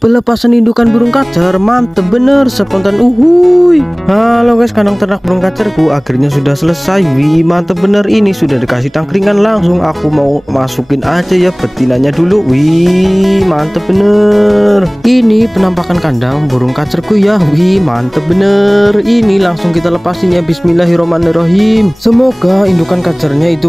Pelepasan indukan burung kacer mantep bener spontan uhuy. Halo guys kandang ternak burung kacerku akhirnya sudah selesai. Wih mantep bener ini sudah dikasih tangkringan langsung. Aku mau masukin aja ya betinanya dulu. Wih mantep bener. Ini penampakan kandang burung kacerku ya. Wih mantep bener. Ini langsung kita lepasin ya. Bismillahirrahmanirrahim. Semoga indukan kacernya itu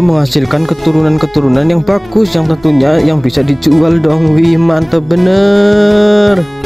menghasilkan keturunan-keturunan yang bagus Yang tentunya yang bisa dijual dong. Wih mantep bener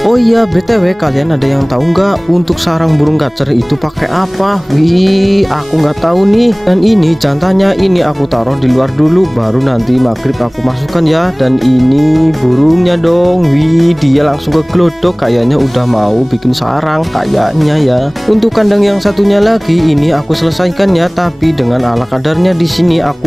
Oh iya btw kalian ada yang tahu nggak untuk sarang burung kacer itu pakai apa? Wih aku nggak tahu nih. Dan ini jantannya ini aku taruh di luar dulu baru nanti maghrib aku masukkan ya. Dan ini burungnya dong. Wih dia langsung ke glodok kayaknya udah mau bikin sarang kayaknya ya. Untuk kandang yang satunya lagi ini aku selesaikan ya tapi dengan ala kadarnya di sini aku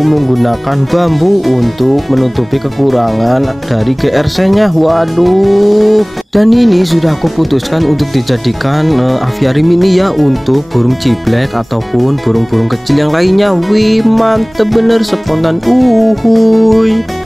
menggunakan bambu untuk menutupi kekurangan dari GRC-nya. Waduh dan ini sudah aku putuskan untuk dijadikan uh, aviarium ini ya untuk burung ciblek ataupun burung-burung kecil yang lainnya. Wih mantep bener spontan. Uhuy